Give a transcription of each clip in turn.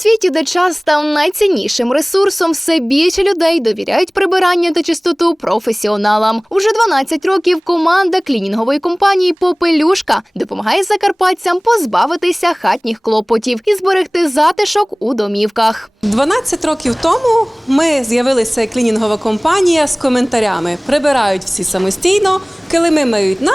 світі, де час став найціннішим ресурсом, все більше людей довіряють прибирання та чистоту професіоналам. Уже 12 років команда клінінгової компанії Попелюшка допомагає закарпатцям позбавитися хатніх клопотів і зберегти затишок у домівках. 12 років тому ми з'явилися клінінгова компанія з коментарями. Прибирають всі самостійно, килими миють на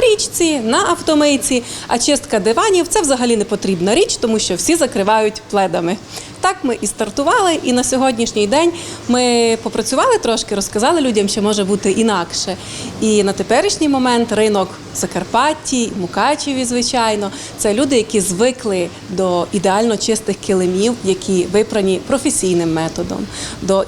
річці, на автомийці, а чистка диванів це взагалі не потрібна річ, тому що всі закривають пледами. Так ми і стартували, і на сьогоднішній день ми попрацювали трошки, розказали людям, що може бути інакше. І на теперішній момент ринок Закарпатті, Мукачеві, звичайно, це люди, які звикли до ідеально чистих килимів, які випрані професійним методом, до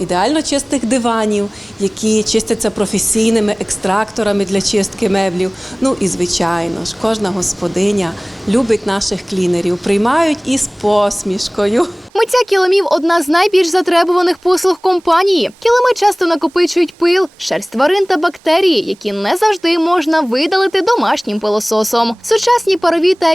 ідеально чистих диванів, які чистяться професійними екстракторами для чистки меблів. Ну і звичайно ж, кожна господиня любить наших клінерів, приймають із посмішкою. Миття килимів одна з найбільш затребуваних послуг компанії. Килими часто накопичують пил, шерсть тварин та бактерії, які не завжди можна видалити домашнім пилососом. Сучасні парові та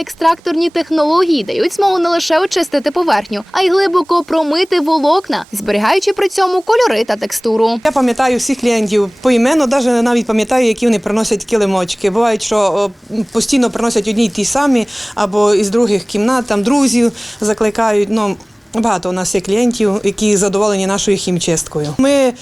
екстракторні технології дають змогу не лише очистити поверхню, а й глибоко промити волокна, зберігаючи при цьому кольори та текстуру. Я пам'ятаю всіх клієнтів поіменно, навіть навіть пам'ятаю, які вони приносять килимочки. Бувають, що постійно приносять одні й ті самі, або із других кімнат, там друзів закликають. Ну, Багато у нас є клієнтів, які задоволені нашою хімчисткою. Ми е,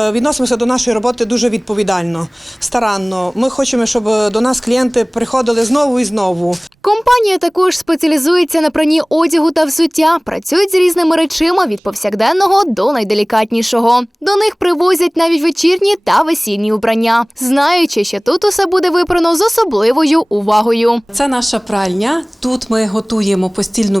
відносимося до нашої роботи дуже відповідально, старанно. Ми хочемо, щоб до нас клієнти приходили знову і знову. Компанія також спеціалізується на пранні одягу та взуття. Працюють з різними речима від повсякденного до найделікатнішого. До них привозять навіть вечірні та весільні убрання, знаючи, що тут усе буде випрано з особливою увагою. Це наша пральня. Тут ми готуємо постільну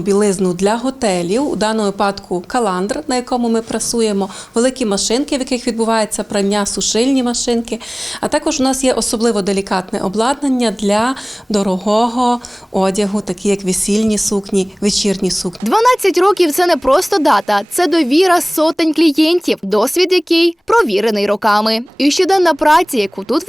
білизну для готелів. Даному випадку каландр, на якому ми прасуємо, великі машинки, в яких відбувається прання, сушильні машинки. А також у нас є особливо делікатне обладнання для дорогого одягу, такі як весільні сукні, вечірні сукні. 12 років це не просто дата, це довіра сотень клієнтів, досвід який провірений роками. І щоденна праця, яку тут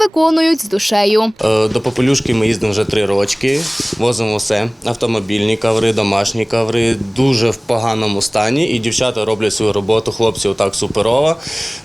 виконують з душею. Е, До Попелюшки ми їздимо вже три рочки. Возимо все. Автомобільні каври, домашні каври, дуже в поганому стані. І дівчата роблять свою роботу. Хлопці отак суперова.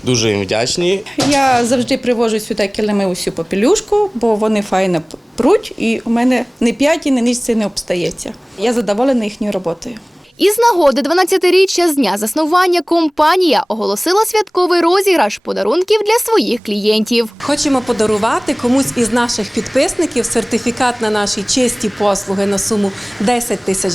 Дуже їм вдячні. Я завжди привожу сюди килими усю попелюшку, бо вони файно пруть, і у мене не п'яті, не ніч це не обстається. Я задоволена їхньою роботою. Із нагоди 12-річчя з дня заснування компанія оголосила святковий розіграш подарунків для своїх клієнтів. Хочемо подарувати комусь із наших підписників сертифікат на наші чисті послуги на суму 10 тисяч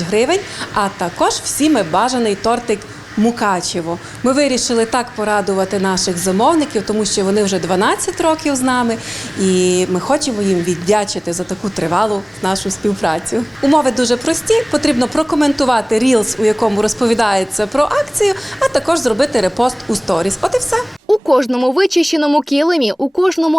гривень, а також всіми бажаний тортик. Мукачево. Ми вирішили так порадувати наших замовників, тому що вони вже 12 років з нами, і ми хочемо їм віддячити за таку тривалу нашу співпрацю. Умови дуже прості. Потрібно прокоментувати рілс, у якому розповідається про акцію, а також зробити репост у сторіс. От і все. Кожному вичищеному килимі, у кожному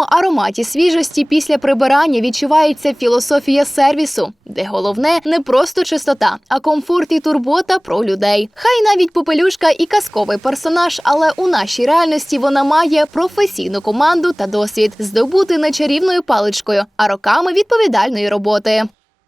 ароматі свіжості після прибирання відчувається філософія сервісу, де головне не просто чистота, а комфорт і турбота про людей. Хай навіть попелюшка і казковий персонаж, але у нашій реальності вона має професійну команду та досвід, здобути не чарівною паличкою, а роками відповідальної роботи.